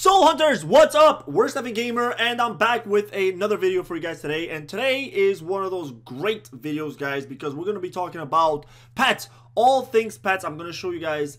Soul Hunters, what's up? Worst Fin Gamer, and I'm back with another video for you guys today. And today is one of those great videos, guys, because we're going to be talking about pets. All things pets. I'm going to show you guys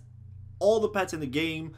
all the pets in the game,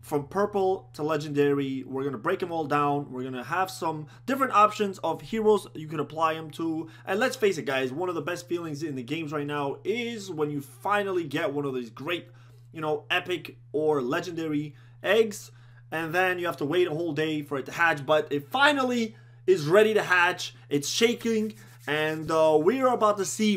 from purple to legendary. We're going to break them all down. We're going to have some different options of heroes you can apply them to. And let's face it, guys, one of the best feelings in the games right now is when you finally get one of these great, you know, epic or legendary eggs and then you have to wait a whole day for it to hatch but it finally is ready to hatch. It's shaking and uh, we are about to see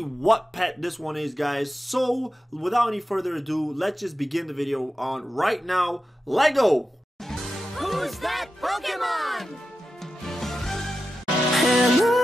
what pet this one is guys. So without any further ado let's just begin the video on right now. Lego! Who's that Pokemon? And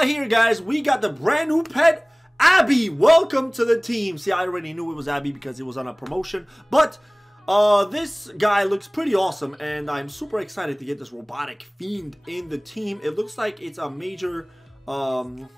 got here, guys. We got the brand new pet, Abi. Welcome to the team. See, I already knew it was Abi because it was on a promotion. But uh, this guy looks pretty awesome, and I'm super excited to get this robotic fiend in the team. It looks like it's a major um,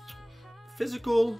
physical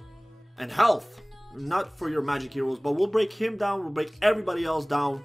and health. Not for your magic heroes, but we'll break him down. We'll break everybody else down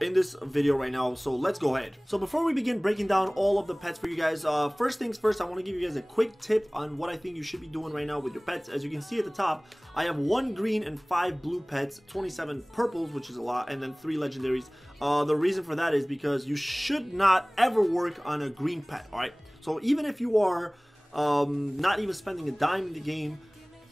in this video right now so let's go ahead. So before we begin breaking down all of the pets for you guys uh, first things first I want to give you guys a quick tip on what I think you should be doing right now with your pets. As you can see at the top I have one green and five blue pets 27 purples which is a lot and then three legendaries. Uh, the reason for that is because you should not ever work on a green pet alright so even if you are um, not even spending a dime in the game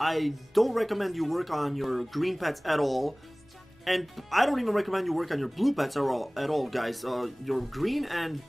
I don't recommend you work on your green pets at all and I don't even recommend you work on your blue pets at all, at all guys. Uh, your green and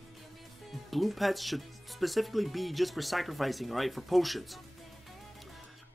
blue pets should specifically be just for sacrificing, right? For potions.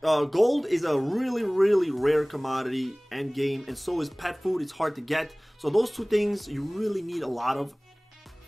Uh, gold is a really, really rare commodity end game, and so is pet food. It's hard to get. So those two things you really need a lot of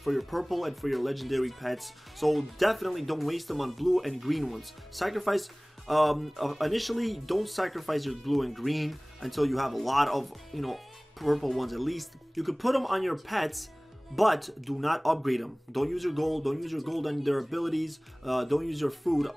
for your purple and for your legendary pets. So definitely don't waste them on blue and green ones. Sacrifice um, uh, initially don't sacrifice your blue and green until you have a lot of you know purple ones at least. You could put them on your pets but do not upgrade them don't use your gold don't use your gold on their abilities uh, don't use your food.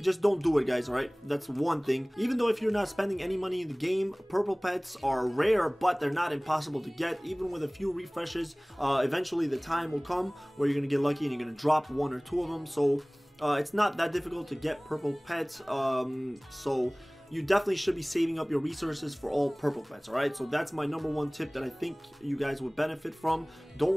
Just don't do it guys alright? That's one thing. Even though if you're not spending any money in the game purple pets are rare but they're not impossible to get. Even with a few refreshes uh, eventually the time will come where you're gonna get lucky and you're gonna drop one or two of them so uh, it's not that difficult to get purple pets, um, so you definitely should be saving up your resources for all purple pets, alright? So that's my number one tip that I think you guys would benefit from. Don't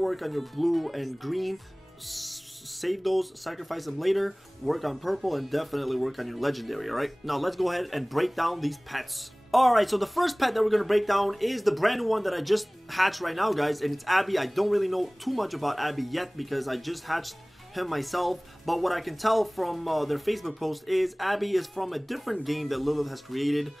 work on your blue and green. Save those, sacrifice them later, work on purple, and definitely work on your legendary, alright? Now let's go ahead and break down these pets. Alright, so the first pet that we're going to break down is the brand new one that I just hatched right now, guys, and it's Abi. I don't really know too much about Abi yet because I just hatched him myself, but what I can tell from uh, their Facebook post is Abi is from a different game that Lilith has created.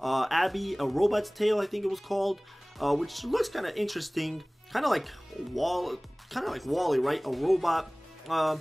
Uh, Abi, a robot's tale, I think it was called, uh, which looks kind of interesting, kind of like Wall, kind of like Wally, right? A robot. Um,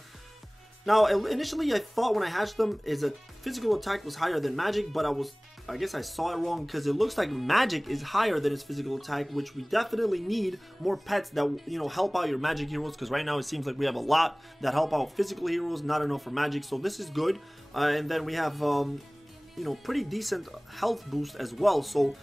now, initially, I thought when I hatched them is a physical attack was higher than magic, but I was I guess I saw it wrong because it looks like magic is higher than its physical attack, which we definitely need more pets that, you know, help out your magic heroes because right now it seems like we have a lot that help out physical heroes, not enough for magic, so this is good. Uh, and then we have, um, you know, pretty decent health boost as well, so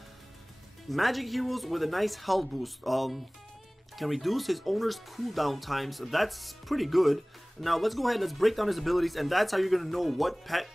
magic heroes with a nice health boost. Um, can reduce his owner's cooldown times. That's pretty good. Now let's go ahead, let's break down his abilities, and that's how you're going to know what pet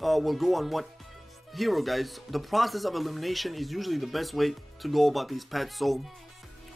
uh, will go on what hero guys the process of elimination is usually the best way to go about these pets so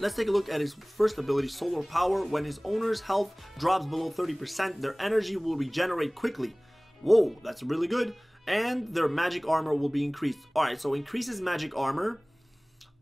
let's take a look at his first ability solar power. When his owner's health drops below 30% their energy will regenerate quickly. Whoa that's really good. And their magic armor will be increased. All right so increases magic armor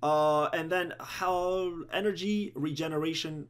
uh, and then how energy regeneration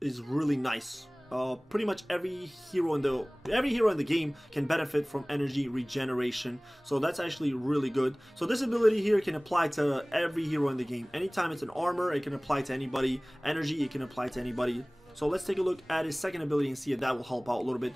is really nice uh, pretty much every hero in the every hero in the game can benefit from energy regeneration. So that's actually really good. So this ability here can apply to every hero in the game. Anytime it's an armor it can apply to anybody. Energy it can apply to anybody. So let's take a look at his second ability and see if that will help out a little bit.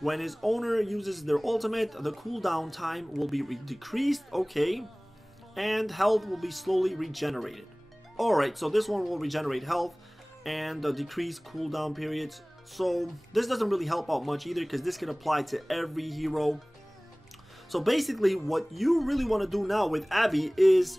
When his owner uses their ultimate the cooldown time will be decreased okay and health will be slowly regenerated. Alright so this one will regenerate health and uh, decrease cooldown periods so this doesn't really help out much either because this can apply to every hero. So basically, what you really want to do now with Abi is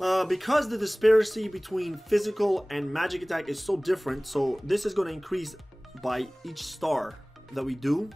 uh, because the disparity between physical and magic attack is so different, so this is going to increase by each star that we do.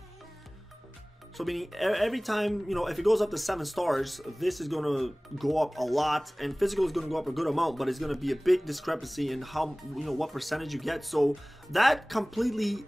So meaning every time, you know, if it goes up to seven stars, this is going to go up a lot and physical is going to go up a good amount, but it's going to be a big discrepancy in how, you know, what percentage you get. So that completely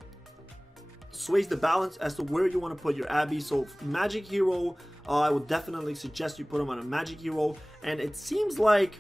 sways the balance as to where you want to put your Abi. So Magic Hero, uh, I would definitely suggest you put him on a Magic Hero. And it seems like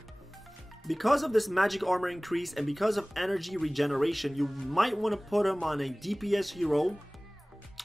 because of this magic armor increase and because of energy regeneration, you might want to put him on a DPS hero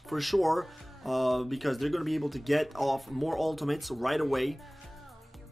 for sure. Uh, because they're going to be able to get off more ultimates right away.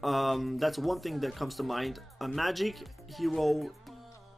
Um, that's one thing that comes to mind. A magic hero,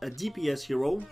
a DPS hero,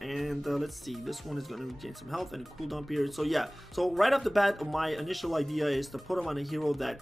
and uh, let's see this one is going to regain some health and a cooldown period. So yeah. So right off the bat my initial idea is to put him on a hero that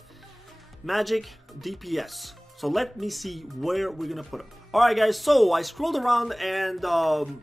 magic DPS so let me see where we're gonna put him. Alright guys. So I scrolled around and um,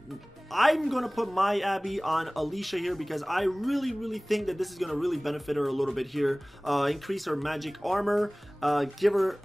I'm gonna put my Abi on Alicia here because I really really think that this is gonna really benefit her a little bit here. Uh, increase her magic armor uh, give her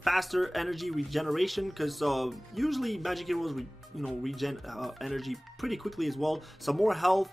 faster energy regeneration because uh, usually magic heroes you know regen uh, energy pretty quickly as well. Some more health.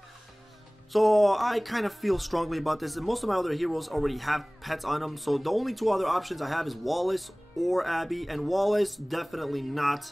So I kind of feel strongly about this and most of my other heroes already have pets on them so the only two other options I have is Wallace or Abi and Wallace definitely not.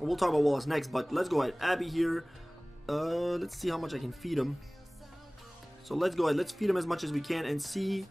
We'll talk about Wallace next but let's go ahead. Abi here uh, let's see how much I can feed him so let's go ahead let's feed him as much as we can and see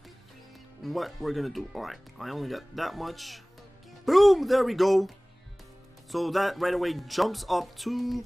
what we're gonna do alright I only got that much boom there we go so that right away jumps up to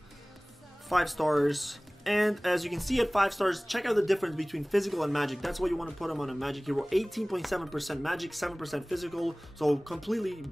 5 stars. And as you can see at 5 stars, check out the difference between physical and magic. That's why you want to put them on a magic hero. 18.7% magic, 7% physical. So completely,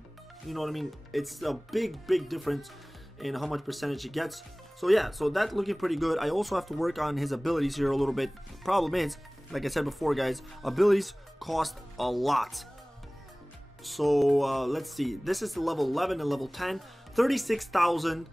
you know what I mean? It's a big, big difference in how much percentage he gets. So yeah, so that's looking pretty good. I also have to work on his abilities here a little bit. Problem is, like I said before guys, abilities cost a lot. So uh, let's see, this is level 11 and level 10. 36,000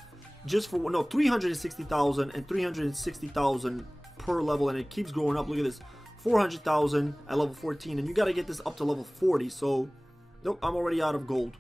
just for no 360,000 and 360,000 per level and it keeps going up look at this 400,000 at level 14 and you got to get this up to level 40 so nope I'm already out of gold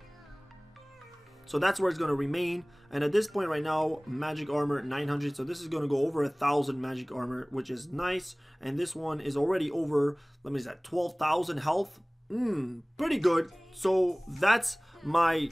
so that's where it's going to remain. And at this point right now magic armor 900 so this is going to go over a thousand magic armor which is nice. And this one is already over let me see that 12,000 health? Mmm, pretty good. So that's my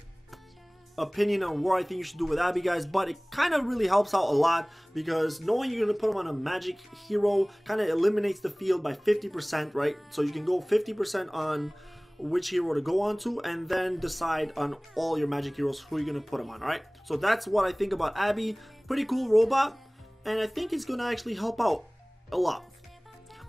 opinion on what I think you should do with Abi guys. But it kind of really helps out a lot because knowing you're going to put him on a magic hero kind of eliminates the field by 50% right? So you can go 50% on which hero to go on to and then decide on all your magic heroes who you're going to put them on alright so that's what I think about Abi pretty cool robot and I think it's going to actually help out a lot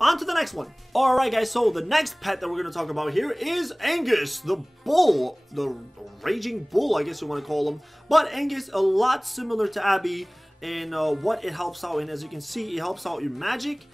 on to the next one. Alright guys, so the next pet that we're going to talk about here is Angus, the bull. The raging bull, I guess you want to call him. But Angus, a lot similar to Abi in uh, what it helps out in. As you can see, it helps out your magic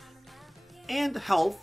and health.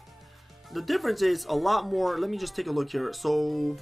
The difference is a lot more, let me just take a look here. So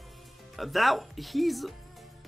that he's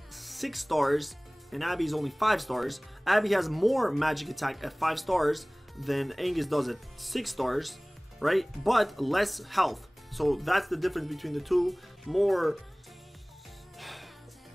six stars and Abi's only five stars. Abi has more magic attack at five stars than Angus does at six stars right? But less health. So that's the difference between the two. More,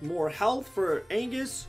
more health for Angus,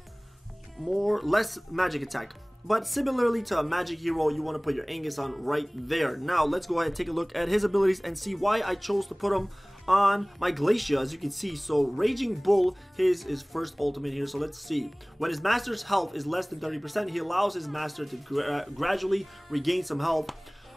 more less magic attack. But similarly to a magic hero, you want to put your Angus on right there. Now, let's go ahead and take a look at his abilities and see why I chose to put him on my Glacia, as you can see. So, Raging Bull, his is first ultimate here. So, let's see. When his master's health is less than 30%, he allows his master to gra gradually regain some health.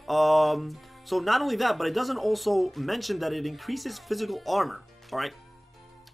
Um, so not only that, but it doesn't also mention that it increases physical armor. Alright.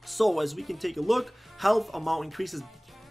So as we can take a look, health amount increases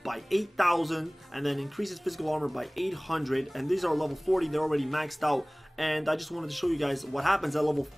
by 8,000 and then increases physical armor by 800 and these are level 40 they're already maxed out and I just wanted to show you guys what happens at level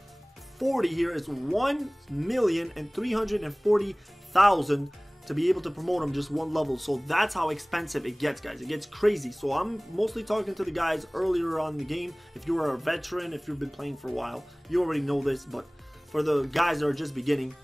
40 here is 1 million and 340,000 to be able to promote them just one level. So that's how expensive it gets, guys. It gets crazy. So I'm mostly talking to the guys earlier on the game. If you are a veteran, if you've been playing for a while, you already know this. But for the guys that are just beginning,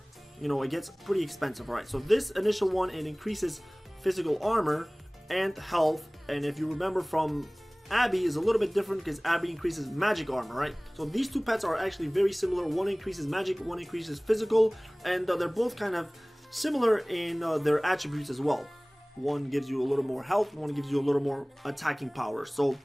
you know, it gets pretty expensive. Right, so this initial one, it increases physical armor and health. And if you remember from Abi is a little bit different because Abi increases magic armor, right? So these two pets are actually very similar. One increases magic, one increases physical, and uh, they're both kind of similar in uh, their attributes as well. One gives you a little more health, one gives you a little more attacking power. So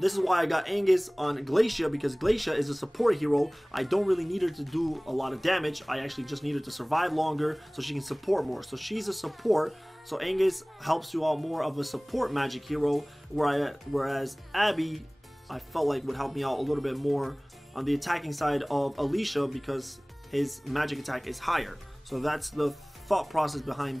this is why I got Angus on Glacia because Glacia is a support hero. I don't really need her to do a lot of damage. I actually just need her to survive longer so she can support more. So she's a support. So Angus helps you out more of a support magic hero, whereas Abi, I felt like would help me out a little bit more on the attacking side of Alicia because his magic attack is higher. So that's the thought process behind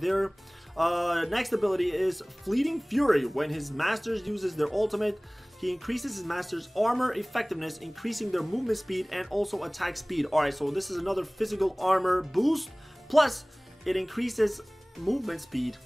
there. Uh, next ability is Fleeting Fury. When his masters uses their ultimate, he increases his master's armor effectiveness, increasing their movement speed and also attack speed. Alright, so this is another physical armor boost. Plus, it increases movement speed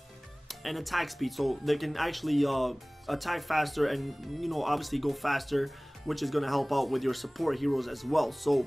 and attack speed. So they can actually uh, attack faster and, you know, obviously go faster, which is going to help out with your support heroes as well. So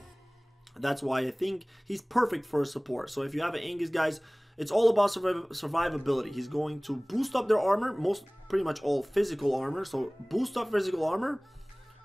that's why I think he's perfect for support. So if you have an Angus, guys, it's all about surviv survivability. He's going to boost up their armor, most pretty much all physical armor. So boost up physical armor,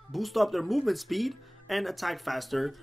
boost up their movement speed, and attack faster.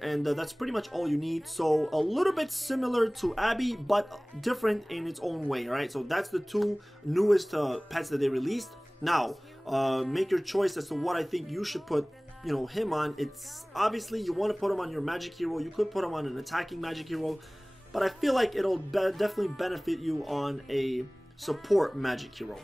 And uh, that's pretty much all you need. So a little bit similar to Abi, but different in its own way, right? So that's the two newest uh, pets that they released. Now, uh, make your choice as to what I think you should put you know him on it's obviously you want to put him on your magic hero you could put him on an attacking magic hero but I feel like it'll be definitely benefit you on a support magic hero.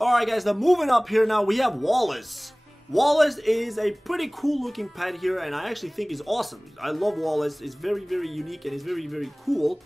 Alright guys, now moving up here now, we have Wallace. Wallace is a pretty cool looking pet here and I actually think is awesome. I love Wallace, it's very very unique and it's very very cool.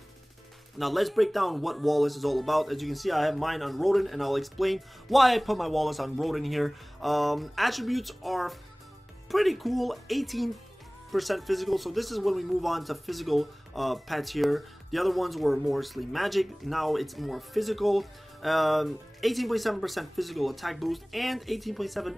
Now let's break down what Wallace is all about. As you can see, I have mine on Rodan, and I'll explain why I put my Wallace on Rodan here. Um, attributes are pretty cool. 18% physical, so this is when we move on to physical uh, pets here. The other ones were mostly magic. Now it's more physical. 18.7% um, physical attack boost and 18.7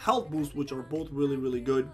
health boost, which are both really, really good.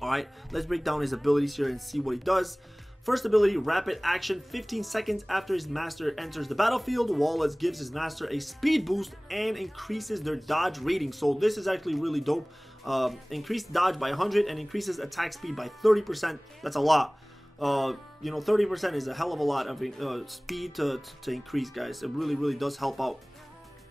Alright, let's break down his abilities here and see what he does. First ability, Rapid Action. 15 seconds after his master enters the battlefield, Wallace gives his master a speed boost and increases their dodge rating. So this is actually really dope. Um, increased dodge by 100 and increases attack speed by 30%. That's a lot uh, you know, 30% is a hell of a lot of uh, speed to, to increase, guys. It really, really does help out.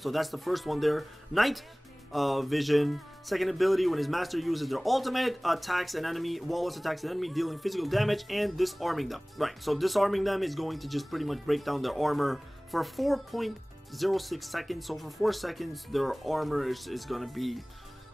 So that's the first one there. Night uh, Vision. Second ability, when his master uses their ultimate, attacks an enemy, Wallace attacks an enemy, dealing physical damage and disarming them. Right, so disarming them is going to just pretty much break down their armor for 4.06 seconds. So for 4 seconds, their armor is, is going to be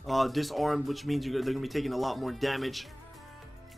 uh, disarmed, which means they're going to be taking a lot more damage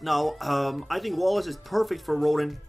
now, um, I think Wallace is perfect for Rodan.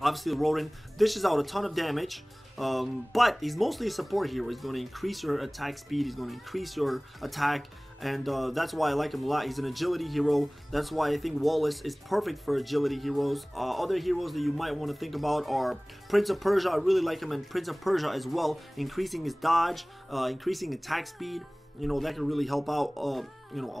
Obviously, Rodan dishes out a ton of damage. Um, but he's mostly a support hero. He's going to increase your attack speed. He's going to increase your attack. And uh, that's why I like him a lot. He's an agility hero. That's why I think Wallace is perfect for agility heroes. Uh, other heroes that you might want to think about are Prince of Persia. I really like him and Prince of Persia as well. Increasing his dodge, uh, increasing attack speed you know that can really help out uh, you know a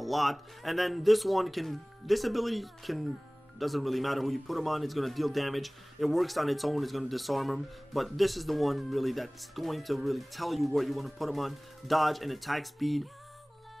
lot and then this one can this ability can doesn't really matter who you put him on it's going to deal damage. It works on its own it's going to disarm him but this is the one really that's going to really tell you what you want to put him on. Dodge and attack speed.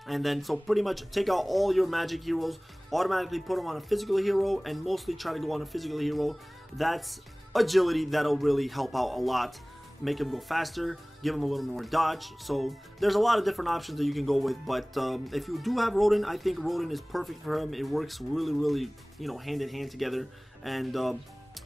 And then so pretty much take out all your magic heroes automatically put them on a physical hero and mostly try to go on a physical hero. That's agility that'll really help out a lot make him go faster, give him a little more dodge. So there's a lot of different options that you can go with. But um, if you do have Rodan, I think Rodan is perfect for him. It works really, really, you know, hand in hand together. And um,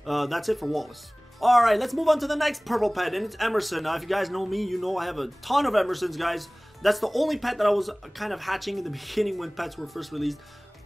uh, that's it for Wallace. Alright, let's move on to the next purple pet, and it's Emerson. Now, if you guys know me, you know I have a ton of Emersons, guys. That's the only pet that I was kind of hatching in the beginning when pets were first released.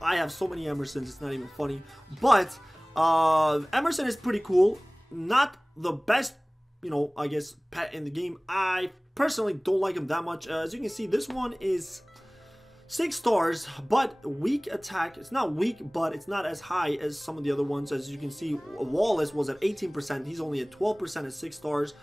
I have so many Emersons, it's not even funny. But, uh, Emerson is pretty cool. Not the best you know, I guess, pet in the game. I personally don't like him that much. Uh, as you can see, this one is six stars, but weak attack. It's not weak, but it's not as high as some of the other ones. As you can see, Wallace was at 18%. He's only at 12% at six stars.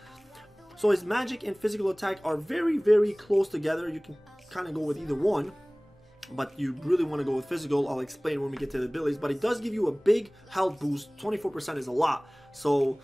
So his magic and physical attack are very, very close together. You can kind of go with either one but you really want to go with physical. I'll explain when we get to the abilities, but it does give you a big health boost. 24% is a lot. So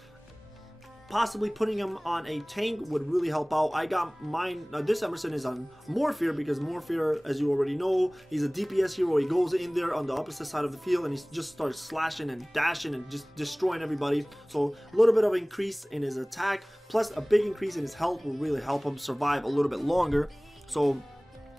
possibly putting him on a tank would really help out. I got mine, uh, this Emerson is on Morphear because Morphear, as you already know, he's a DPS hero. He goes in there on the opposite side of the field and he just starts slashing and dashing and just destroying everybody. So a little bit of increase in his attack, plus a big increase in his health will really help him survive a little bit longer. So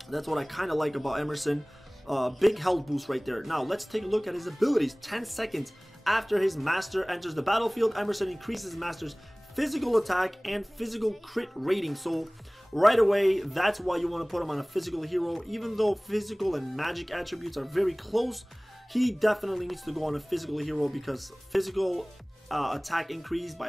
that's what I kind of like about Emerson. Uh, big health boost right there. Now let's take a look at his abilities. 10 seconds after his master enters the battlefield, Emerson increases master's physical attack and physical crit rating. So right away, that's why you want to put him on a physical hero. Even though physical and magic attributes are very close, he definitely needs to go on a physical hero because physical uh, attack increase by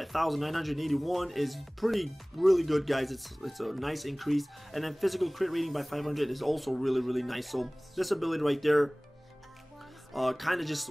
1981 is pretty really good guys it's it's a nice increase and then physical crit rating by 500 is also really really nice so this ability right there uh, kind of just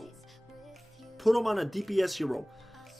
put him on a DPS hero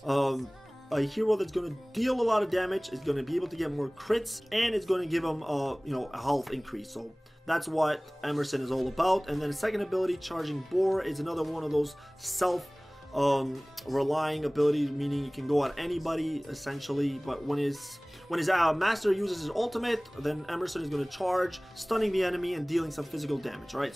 um, a hero that's going to deal a lot of damage is going to be able to get more crits and it's going to give him a, you know a health increase so that's what Emerson is all about and then second ability charging boar is another one of those self um, relying ability, meaning you can go at anybody essentially. But when his when his uh, master uses his ultimate, then Emerson is going to charge, stunning the enemy and dealing some physical damage. Right,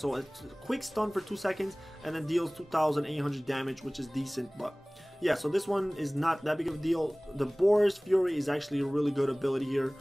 so a quick stun for two seconds and then deals 2,800 damage, which is decent. But yeah, so this one is not that big of a deal. The Boar's Fury is actually a really good ability here,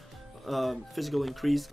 um, physical increase.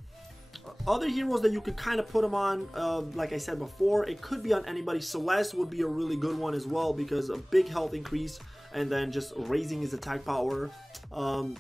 Other heroes that you could kind of put them on, uh, like I said before, it could be on anybody. Celeste would be a really good one as well because a big health increase and then just raising his attack power. Um,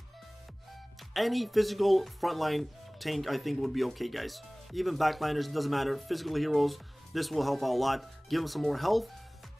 any physical frontline tank I think would be okay guys. Even backliners, doesn't matter. Physical heroes, this will help out a lot. Give them some more health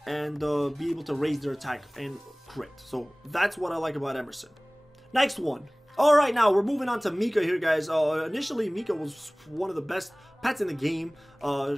and uh, be able to raise their attack and crit. So that's what I like about Emerson. Next one, Alright, now we're moving on to Mika here, guys. Uh, initially, Mika was one of the best pets in the game. Uh,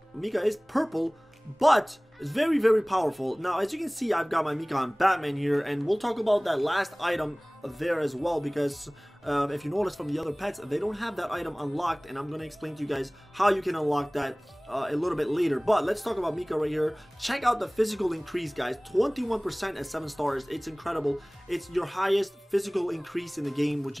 Mika is purple, but it's very, very powerful. Now, as you can see, I've got my Mika on Batman here, and we'll talk about that last item there as well, because uh, if you notice from the other pets, they don't have that item unlocked, and I'm going to explain to you guys how you can unlock that uh, a little bit later. But let's talk about Mika right here. Check out the physical increase, guys. 21% at 7 stars. It's incredible. It's your highest physical increase in the game, which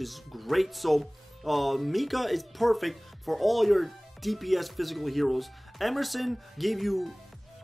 is great. So, uh, Mika is perfect for all your DPS physical heroes. Emerson gave you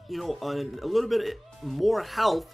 you know, a, a little bit more health.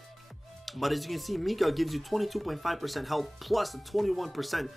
But as you can see, Mika gives you 22.5% health plus a 21%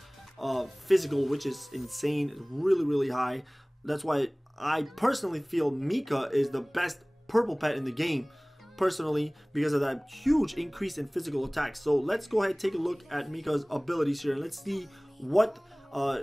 uh, physical, which is insane. really, really high. That's why I personally feel Mika is the best purple pet in the game personally because of that huge increase in physical attack. So let's go ahead and take a look at Mika's abilities here and let's see what uh,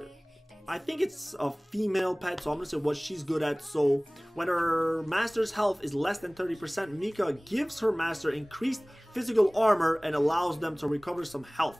I think it's a female pet, so I'm gonna say what she's good at. So when her master's health is less than 30%, Mika gives her master increased physical armor and allows them to recover some health.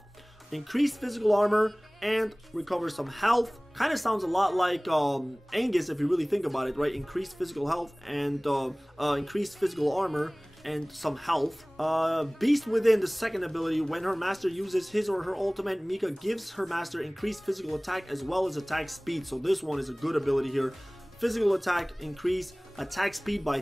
Increased physical armor and recover some health. Kind of sounds a lot like um, Angus if you really think about it, right? Increased physical health and uh, uh, increased physical armor and some health. Uh, Beast Within, the second ability, when her master uses his or her ultimate, Mika gives her master increased physical attack as well as attack speed. So this one is a good ability here. Physical attack increase attack speed by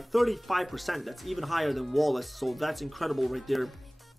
35%. That's even higher than Wallace. So that's incredible right there.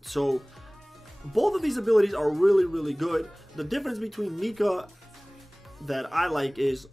So both of these abilities are really, really good. The difference between Mika that I like is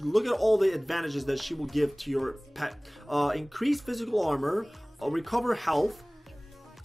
look at all the advantages that she will give to your pet. Uh, increased physical armor, uh, recover health,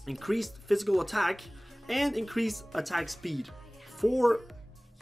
increased physical attack, and increase attack speed. Four,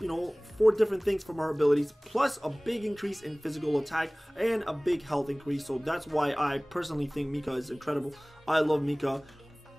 you know, four different things from her abilities, plus a big increase in physical attack and a big health increase. So that's why I personally think Mika is incredible. I love Mika.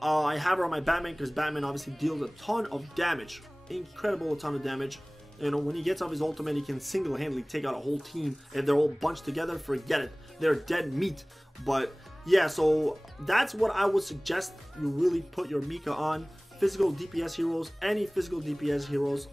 Uh, I have her on my Batman because Batman obviously deals a ton of damage. Incredible ton of damage. You know, when he gets off his ultimate, he can single-handedly take out a whole team. If they're all bunched together, forget it. They're dead meat. But yeah, so that's what I would suggest you really put your Mika on. Physical DPS heroes, any physical DPS heroes.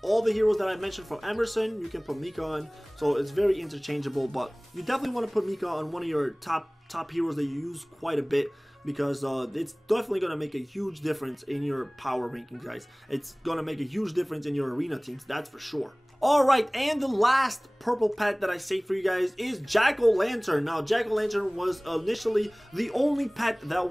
All the heroes that I mentioned from Emerson, you can put Mika on. So it's very interchangeable, but you definitely want to put Mika on one of your top top heroes that you use quite a bit because uh, it's definitely going to make a huge difference in your power rankings, guys. It's going to make a huge difference in your arena teams, that's for sure. Alright, and the last purple pet that I saved for you guys is Jack-O-Lantern. Now, Jack-O-Lantern was initially the only pet that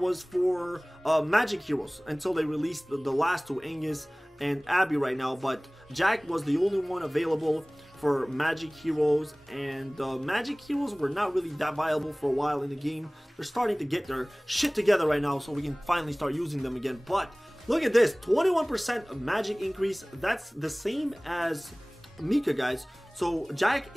was for uh, Magic Heroes until they released the, the last two, Angus and Abi right now. But Jack was the only one available for Magic Heroes, and uh, Magic Heroes were not really that viable for a while in the game. They're starting to get their shit together right now, so we can finally start using them again. But look at this, 21% Magic increase. That's the same as Mika, guys. So Jack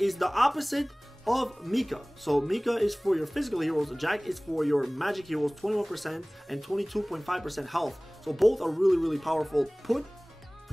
is the opposite of Mika. So Mika is for your physical heroes, Jack is for your magic heroes, 21% and 22.5% health. So both are really, really powerful. Put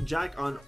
Jack on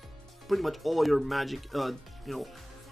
pretty much all your magic, uh, you know,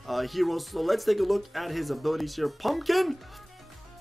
uh, heroes. So let's take a look at his abilities here. Pumpkin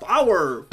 Power.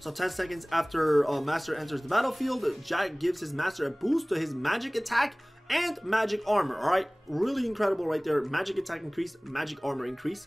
So 10 seconds after uh, Master enters the battlefield, Jack gives his Master a boost to his magic attack and magic armor. All right, really incredible right there. Magic attack increase, magic armor increase.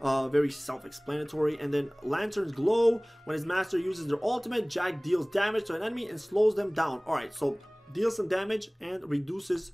Uh, very self-explanatory. And then Lanterns glow. When his master uses their ultimate, Jack deals damage to an enemy and slows them down. All right, so deals some damage and reduces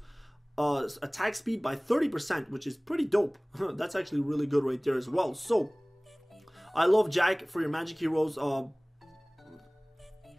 uh, attack speed by 30%, which is pretty dope. That's actually really good right there as well. So, I love Jack for your magic heroes. Uh,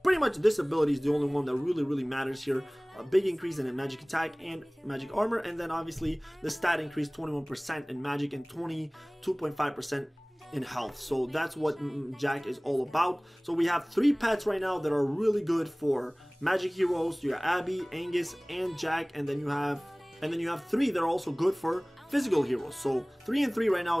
pretty much this ability is the only one that really, really matters here a big increase in magic attack and magic armor and then obviously the stat increase 21% in magic and 22.5% in health so that's what Jack is all about so we have three pets right now that are really good for magic heroes you have Abi Angus and Jack and then you have and then you have three that are also good for physical heroes so three and three right now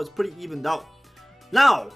is pretty evened out now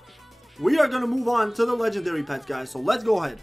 we are going to move on to the legendary pets guys so let's go ahead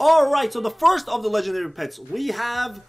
Alright, so the first of the legendary pets, we have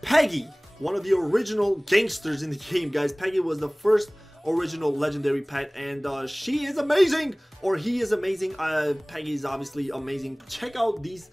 Peggy, one of the original gangsters in the game, guys. Peggy was the first original legendary pet, and uh, she is amazing, or he is amazing. Uh, Peggy is obviously amazing. Check out these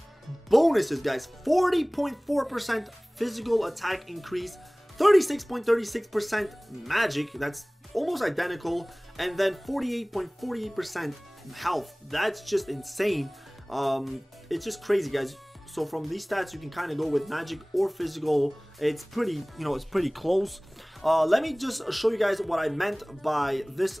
bonuses, guys. 40.4% physical attack increase, 36.36% magic, that's almost identical, and then 48.48% health. That's just insane. Um, it's just crazy, guys. So from these stats, you can kind of go with magic or physical. It's pretty, you know, it's pretty close. Uh, let me just show you guys what I meant by this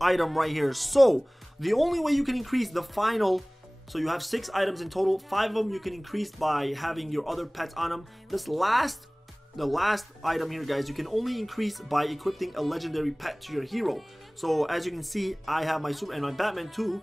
item right here. So the only way you can increase the final so you have six items in total. Five of them you can increase by having your other pets on them. This last, the last item here, guys, you can only increase by equipping a legendary pet to your hero. So as you can see, I have my super and my Batman too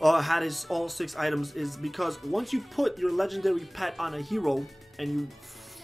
uh, had his all six items is because once you put your legendary pet on a hero and you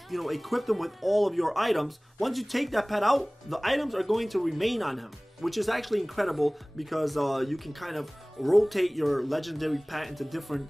you know equip them with all of your items once you take that pet out the items are going to remain on him which is actually incredible because uh, you can kind of rotate your legendary pet into different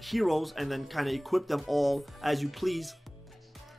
heroes and then kind of equip them all as you please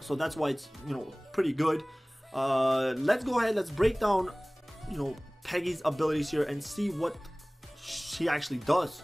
so that's why it's you know pretty good uh, let's go ahead let's break down you know Peggy's abilities here and see what she actually does.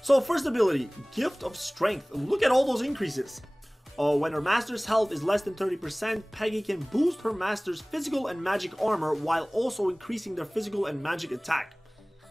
So first ability, Gift of Strength. Look at all those increases. Uh, when her master's health is less than 30%, Peggy can boost her master's physical and magic armor while also increasing their physical and magic attack.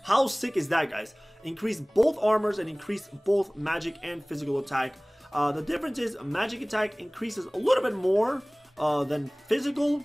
How sick is that, guys? Increase both armors and increase both magic and physical attack. Uh, the difference is magic attack increases a little bit more uh, than physical,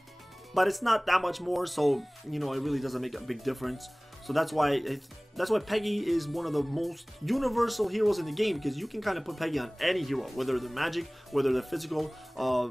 but it's not that much more, so, you know, it really doesn't make a big difference. So that's why that's why Peggy is one of the most universal heroes in the game because you can kind of put Peggy on any hero, whether they're magic, whether they're physical. Uh,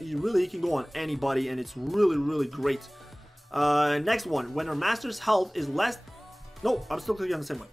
you really can go on anybody, and it's really really great. Uh, next one, when her master's health is less. No, I'm still clicking on the same one.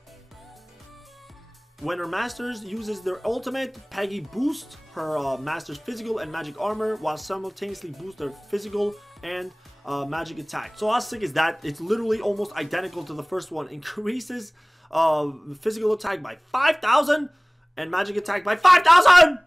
When her masters uses their ultimate, Peggy boosts her uh, master's physical and magic armor while simultaneously boosts their physical and uh, magic attack. So how sick is that? It's literally almost identical to the first one. Increases uh, physical attack by 5,000 and magic attack by 5,000!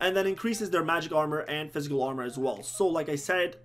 And then increases their magic armor and physical armor as well. So like I said,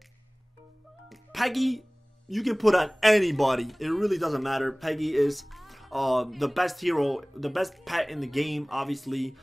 Peggy, you can put on anybody. It really doesn't matter. Peggy is uh, the best hero, the best pet in the game, obviously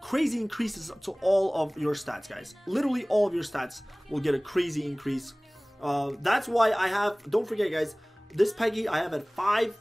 crazy increases to all of your stats, guys. Literally all of your stats will get a crazy increase uh, that's why I have, don't forget guys, this Peggy I have at 5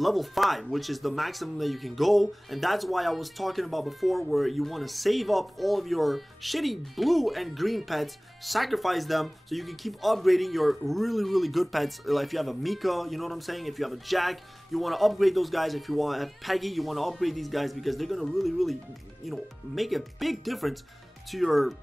level 5, which is the maximum that you can go. And that's why I was talking about before where you want to save up all of your shitty blue and green pets, sacrifice them so you can keep upgrading your really, really good pets. Like if you have a Mika, you know what I'm saying? If you have a Jack, you want to upgrade those guys. If you want to have Peggy, you want to upgrade these guys because they're to really, really, you know, make a big difference to your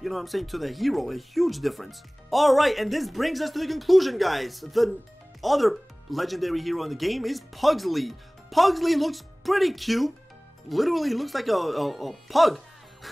you know what I'm saying, to the hero, a huge difference. All right, and this brings us to the conclusion, guys. The other legendary hero in the game is Pugsley. Pugsley looks pretty cute. Literally looks like a, a, a pug.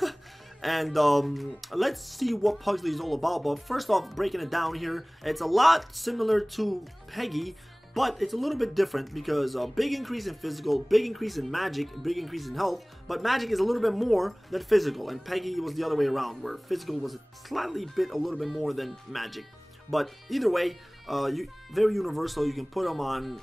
and um, let's see what Pugsley is all about. But first off, breaking it down here, it's a lot similar to Peggy, but it's a little bit different because a uh, big increase in physical, big increase in magic, big increase in health, but magic is a little bit more than physical, and Peggy was the other way around, where physical was a slightly bit a little bit more than magic. But either way, uh, you, very universal. You can put them on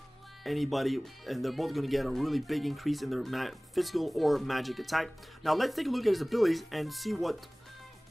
anybody, and they're both going to get a really big increase in their physical or magic attack. Now let's take a look at his abilities and see what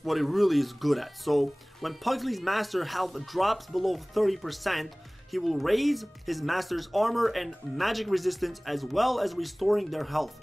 what it really is good at. So when Pugsley's master health drops below 30%, he will raise his master's armor and magic resistance as well as restoring their health.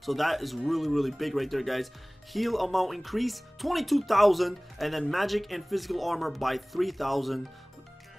So that is really, really big right there, guys. Heal amount increase 22,000 and then magic and physical armor by 3,000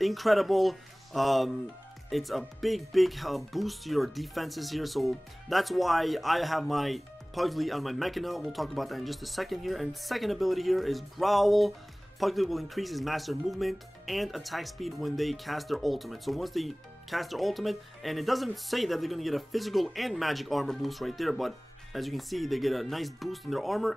incredible. Um, it's a big, big uh, boost to your defenses here. So that's why I have my Pugsley on my Mechana. We'll talk about that in just a second here. And second ability here is Growl. Pugsley will increase his master movement and attack speed when they cast their ultimate. So once they cast their ultimate, and it doesn't say that they're going to get a physical and magic armor boost right there, but as you can see, they get a nice boost in their armor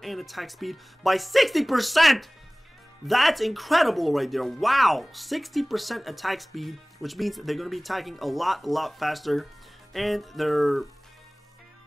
and attack speed by 60%! That's incredible right there. Wow, 60% attack speed, which means they're going to be attacking a lot, a lot faster. And they're...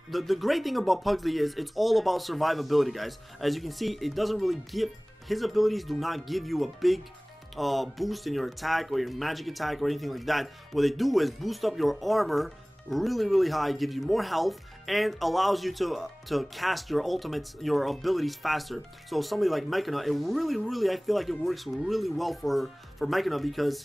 The, the great thing about Pugsley is it's all about survivability, guys. As you can see, it doesn't really give... His abilities do not give you a big uh, boost in your attack or your magic attack or anything like that. What they do is boost up your armor really, really high, give you more health, and allows you to to cast your ultimates, your abilities faster. So somebody like Mechana, it really, really, I feel like it works really well for for Mechana because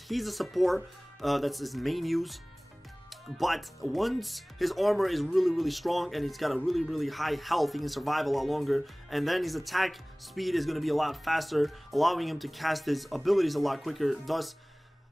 he's a support. Uh, that's his main use. But once his armor is really, really strong and he's got a really, really high health, he can survive a lot longer. And then his attack speed is going to be a lot faster, allowing him to cast his abilities a lot quicker, thus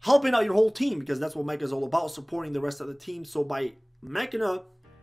helping out your whole team because that's what Mecha is all about, supporting the rest of the team. So by Mechana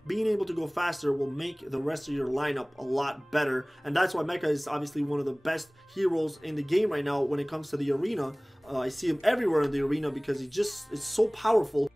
being able to go faster will make the rest of your lineup a lot better. And that's why Mecha is obviously one of the best heroes in the game right now when it comes to the arena. Uh, I see him everywhere in the arena because he just is so powerful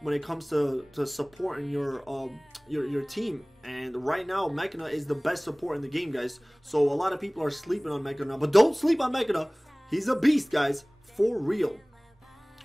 when it comes to, to supporting your, um, your your team. And right now, Mechana is the best support in the game, guys. So a lot of people are sleeping on Mechana, but don't sleep on Mechana. He's a beast, guys, for real.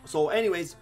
So anyways,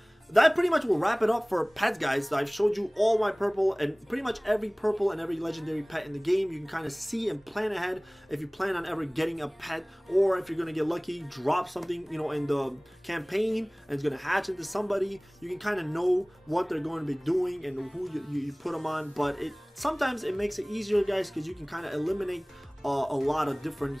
that pretty much will wrap it up for pets guys. I've showed you all my purple and pretty much every purple and every legendary pet in the game. You can kind of see and plan ahead if you plan on ever getting a pet or if you're going to get lucky drop something you know in the campaign and it's going to hatch into somebody. You can kind of know what they're going to be doing and who you, you, put them on but it sometimes it makes it easier guys because you can kind of eliminate uh, a lot of different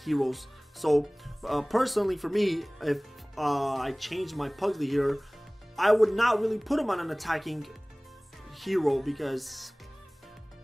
heroes. So uh, personally for me if uh, I change my Pugsley here I would not really put him on an attacking hero because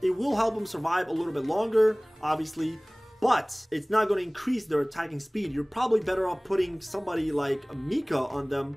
it will help him survive a little bit longer, obviously, but it's not going to increase their attacking speed. You're probably better off putting somebody like Mika on them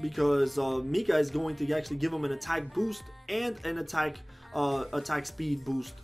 because uh, Mika is going to actually give them an attack boost and an attack uh, attack speed boost.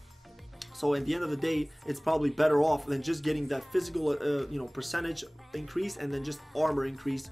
So at the end of the day, it's probably better off than just getting that physical, uh, you know, percentage increase and then just armor increase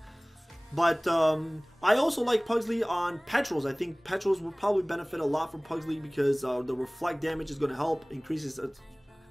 but um, I also like Pugsley on Petrels. I think Petrels would probably benefit a lot from Pugsley because uh, the reflect damage is going to help, increases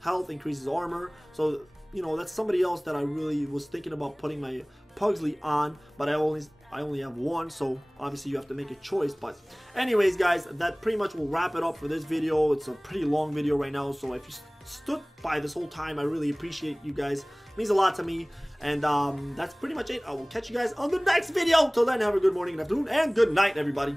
health, increases armor. So, you know, that's somebody else that I really was thinking about putting my Pugsley on, but I only I only have one, so obviously you have to make a choice. But anyways, guys, that pretty much will wrap it up for this video. It's a pretty long video right now, so if you stood by this whole time, I really appreciate you guys. It means a lot to me. And um, that's pretty much it. I will catch you guys on the next video. Till then, have a good morning, good afternoon, and good night, everybody.